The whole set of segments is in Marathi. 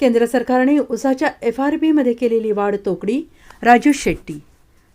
केंद्र सरकारने उसाच्या एफ आर पीमध्ये केलेली वाढ तोकडी राजू शेट्टी.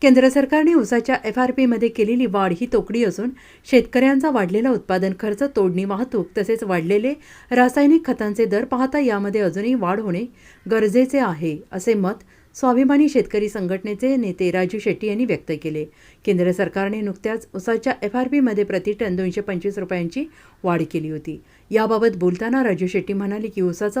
केंद्र सरकारने उसाच्या एफ आर पीमध्ये केलेली वाढ ही तोकडी असून शेतकऱ्यांचा वाढलेला उत्पादन खर्च तोडणी वाहतूक तसेच वाढलेले रासायनिक खतांचे दर पाहता यामध्ये अजूनही वाढ होणे गरजेचे आहे असे मत स्वाभिमानी शेतकरी संघटनेचे नेते राजू शेट्टी यांनी व्यक्त केले. केंद्र सरकारने नुकत्याच उसाच्या एफ आर पीमध्ये प्रति टन दोनशे पंचवीस रुपयांची वाढ केली होती. याबाबत बोलताना राजू शेट्टी म्हणाले की उसाचा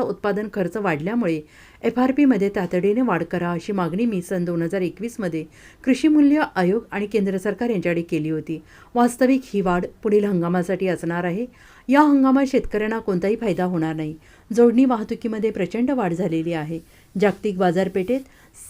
उत्पादन खर्च वाढल्यामुळे एफ आर पीमध्ये तातडीने वाढ करा अशी मागणी मी सन दोन हजार एकवीसमध्ये कृषी मूल्य आयोग आणि केंद्र सरकार यांच्याकडे केली होती. वास्तविक ही वाढ पुढील हंगामासाठी असणार आहे. या हंगामात शेतकऱ्यांना कोणताही फायदा होणार नाही. जोडणी वाहतुकीमध्ये प्रचंड वाढ झालेली आहे. जागतिक बाजारपेठेत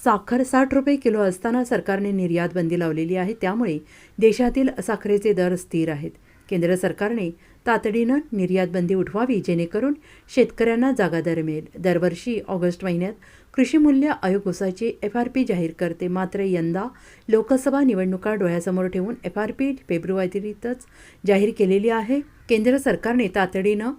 साखर साठ रुपये किलो असताना सरकारने निर्यात बंदी लावलेली आहे. त्यामुळे देशातील साखरेचे दर स्थिर आहेत. केंद्र सरकारने तातडीनं निर्यात बंदी उठवावी जेणेकरून शेतकऱ्यांना जागा दर मिळेल. दरवर्षी ऑगस्ट महिन्यात कृषी मूल्य आयोग उसाची एफ आर पी जाहीर करते. मात्र यंदा लोकसभा निवडणुका डोळ्यासमोर ठेवून एफ आर पी फेब्रुवारीतच जाहीर केलेली आहे. केंद्र सरकारने तातडीनं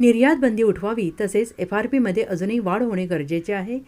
निर्यात बंदी उठवावी तसेच एफ आर पीमध्ये अजूनही वाढ होणे गरजेचे आहे.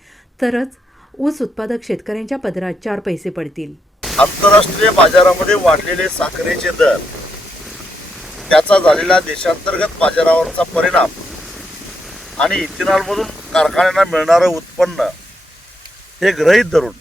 तरच ऊस उत्पादक शेतकऱ्यांच्या पदरात चार पैसे पडतील. आंतरराष्ट्रीय बाजारामध्ये वाढलेले साखरेचे दर त्याचा झालेला देशांतर्गत बाजारावरचा परिणाम आणि इथेनॉलमधून कारखान्यांना मिळणारं उत्पन्न हे ग्रहीत धरून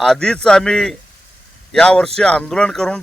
आधीच आम्ही यावर्षी आंदोलन करून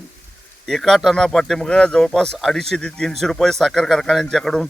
एका टणापाटीमागं जवळपास अडीचशे ते तीनशे रुपये साखर कारखान्यांच्याकडून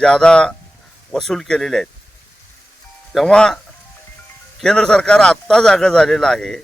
जादा वसूल केलेले आहेत. तेव्हा केंद्र सरकार आत्ता जागं झालेलं आहे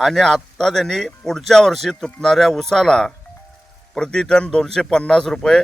आणि आत्ता त्यांनी पुढच्या वर्षी तुटणाऱ्या उसाला प्रति टन दोनशे पन्नास रुपये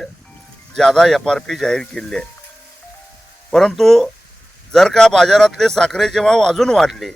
जादा एफ आर पी जाहीर केली आहे. परंतु जर का बाजारातले साखरेचे भाव अजून वाढले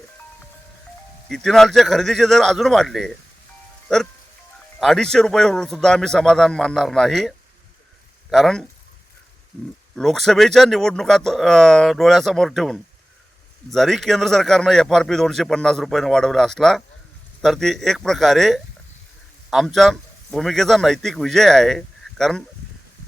इथेनॉलचे खरेदीचे दर अजून वाढले तर अडीचशे रुपयेवर सुद्धा आम्ही समाधान मानणार नाही. कारण लोकसभेच्या निवडणुकात डोळ्यासमोर ठेवून जरी केंद्र सरकारनं एफ आर पी दोनशे पन्नास रुपयानं वाढवला असला तर ती एक प्रकारे आमच्या भूमिकेचा नैतिक विजय आहे. कारण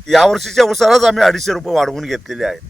यावर्षीच्या उसालाच आम्ही अडीचशे रुपये वाढवून घेतलेले आहेत.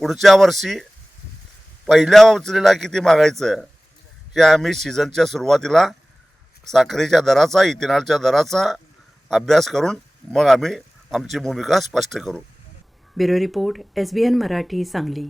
पुढच्या वर्षी पहिल्या उचलेला किती मागायचं हे आम्ही सीझनच्या सुरुवातीला साखरेच्या दराचा इथेनॉलच्या दराचा अभ्यास करून मग आम्ही आमची भूमिका स्पष्ट करू. Bureau report S B N Marathi Sangli.